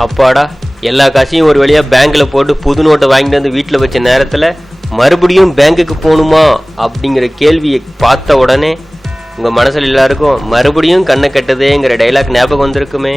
அப்பாடா எல்லா காசையும் ஒரு வழியாக பேங்க்கில் போட்டு புது நோட்டை வாங்கிட்டு வந்து வீட்டில் வச்ச நேரத்தில் மறுபடியும் பேங்குக்கு போகணுமா அப்படிங்கிற கேள்வியை பார்த்த உடனே உங்கள் மனசில் எல்லாருக்கும் மறுபடியும் கண்ணை கட்டுதேங்கிற டைலாக் ஞாபகம் வந்திருக்குமே.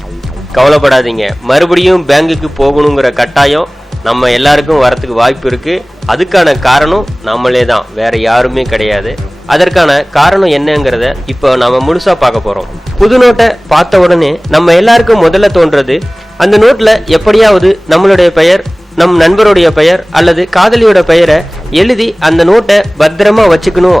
கவலைப்படாதீங்க. மறுபடியும் பேங்குக்கு போகணுங்கிற கட்டாயம் நம்ம எல்லாருக்கும் வரத்துக்கு வாய்ப்பு இருக்குது அதுக்கான காரணம் நம்மளே தான் வேற யாருமே கிடையாது. அதற்கான காரணம் என்னங்கிறத இப்போ நாம முழுசா பார்க்க போறோம். புது நோட்டை பார்த்த உடனே நம்ம எல்லாருக்கும் முதல்ல தோன்றது அந்த நோட்ல எப்படியாவது நம்மளுடைய பெயர் நம் நண்பருடைய பெயர் அல்லது காதலியோட பெயரை எழுதி அந்த நோட்டை பத்திரமா வச்சுக்கணும்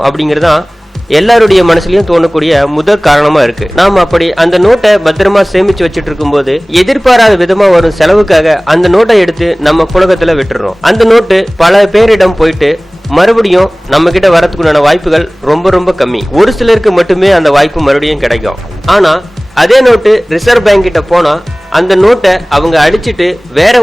அப்படிங்கிறதான் எல்லாருடைய மனசுலயும் தோணக்கூடிய முதல் காரணமா இருக்கு. நாம அப்படி அந்த நோட்டை பத்திரமா சேமிச்சு வச்சுட்டு இருக்கும்போது எதிர்பாராத விதமா வரும் செலவுக்காக அந்த நோட்டை எடுத்து நம்ம புழக்கத்துல விட்டுறோம் அந்த நோட்டு பல பேரிடம் போயிட்டு மறுபடியும் நம்ம கிட்ட வரதுக்குண்டான வாய்ப்புகள் ரொம்ப ரொம்ப கம்மி. ஒரு சிலருக்கு மட்டுமே அந்த வாய்ப்பு மறுபடியும் கிடைக்கும். ஆனா அதே நோட்டு ரிசர்வ் பேங்க் கிட்ட போனா அந்த நோட்டை அவங்க அடிச்சிட்டு வேற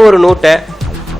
ஒரு நோட்டை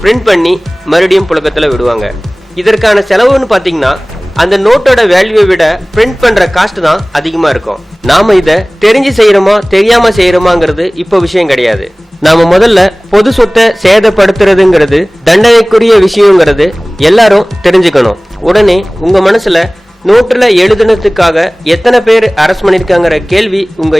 பிரிண்ட் பண்ணி மறுபடியும் புழக்கத்துல விடுவாங்க. இதற்கான செலவுன்னு பாத்தீங்கன்னா அந்த நோட்டோட வேல்யூவை விட பிரிண்ட் பண்ற காஸ்ட் தான் அதிகமா இருக்கும். நாம இத தெரிஞ்சு செய்யறோமா தெரியாம செய்யறோமாங்கிறது இப்ப விஷயம் கிடையாது. நாம முதல்ல பொது சொத்தை சேதப்படுத்துறதுங்கிறது தண்டனைக்குரிய விஷயங்கிறது எல்லாரும் தெரிஞ்சுக்கணும். உடனே உங்க மனசுல நோட்டுல எழுதுனதுக்காக எத்தனை பேர் அரெஸ்ட் பண்ணிருக்காங்கிற கேள்வி உங்க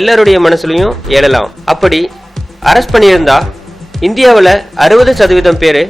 எல்லாருடைய மனசுலயும் எழலாம். அப்படி அரெஸ்ட் பண்ணியிருந்தா இந்தியாவில் அறுபது சதவீதம் பேர்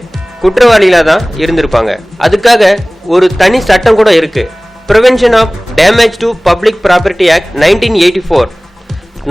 குற்றவாளிகளாக தான் இருந்திருப்பாங்க. அதுக்காக ஒரு தனி சட்டம் கூட இருக்கு. Prevention of damage to public property act nineteen eighty four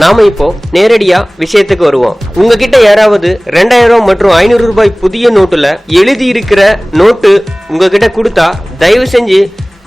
நாம இப்போ நேரடியா விஷயத்துக்கு வருவோம். உங்ககிட்ட யாராவது ரெண்டாயிரம் மற்றும் ஐநூறு ரூபாய் புதிய நோட்டுல எழுதி இருக்கிற நோட்டு உங்ககிட்ட கொடுத்தா தயவு செஞ்சு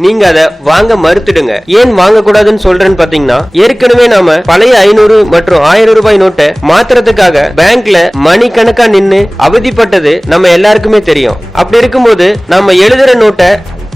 நீங்க அதை வாங்க மறுத்துடுங்க. ஏன் வாங்க கூடாதுன்னு சொல்றேன்னு பாத்தீங்கன்னா ஏற்கனவே நாம பழைய ஐநூறு மற்றும் ஆயிரம் ரூபாய் நோட்டை மாத்துறதுக்காக பேங்க்ல மணிக்கணக்கா நின்னு அவதிப்பட்டது நம்ம எல்லாருக்குமே தெரியும். அப்படி இருக்கும்போது நம்ம எழுதுற நோட்டை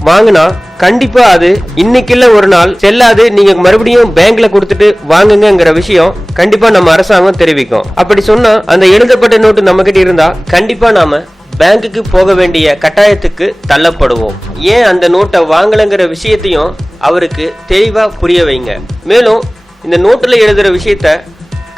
வாங்கினா கண்டிப்பா அது இன்னைக்கு இல்ல ஒரு நாள் செல்லாது. நீங்க மறுபடியும் பேங்க்ல கொடுத்துட்டு வாங்குங்கிற விஷயம் கண்டிப்பா நம்ம அரசாங்கம் தெரிவிக்கும். அப்படி சொன்னா அந்த எழுதப்பட்ட நோட்டு நம்ம கிட்ட இருந்தா கண்டிப்பா நாம பேங்க்குக்கு போக வேண்டிய கட்டாயத்துக்கு தள்ளப்படுவோம். ஏன் அந்த நோட்டை வாங்கலைங்கிற விஷயத்தையும் அவருக்கு தெளிவா புரிய வைங்க. மேலும் இந்த நோட்டில் எழுதுற விஷயத்த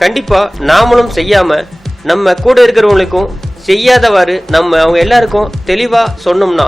கண்டிப்பா நாமளும் செய்யாம நம்ம கூட இருக்கிறவங்களுக்கும் செய்யாதவாறு நம்ம அவங்க எல்லாருக்கும் தெளிவா சொன்னோம்னா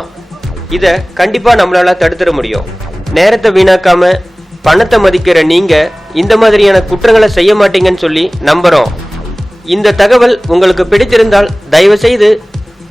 இதை கண்டிப்பாக நம்மளால தடுத்துட முடியும். நேரத்தை வீணாக்காம பணத்தை மதிக்கிற நீங்க இந்த மாதிரியான குற்றங்களை செய்ய மாட்டீங்கன்னு சொல்லி நம்புறோம். இந்த தகவல் உங்களுக்கு பிடித்திருந்தால் தயவு செய்து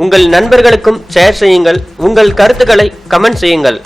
உங்கள் நண்பர்களுக்கும் ஷேர் செய்யுங்கள். உங்கள் கருத்துக்களை கமெண்ட் செய்யுங்கள்.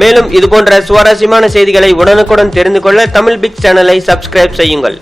மேலும் இது போன்ற சுவாரஸ்யமான செய்திகளை உடனுக்குடன் தெரிந்து கொள்ள தமிழ் பிக் சேனலை சப்ஸ்கிரைப் செய்யுங்கள்.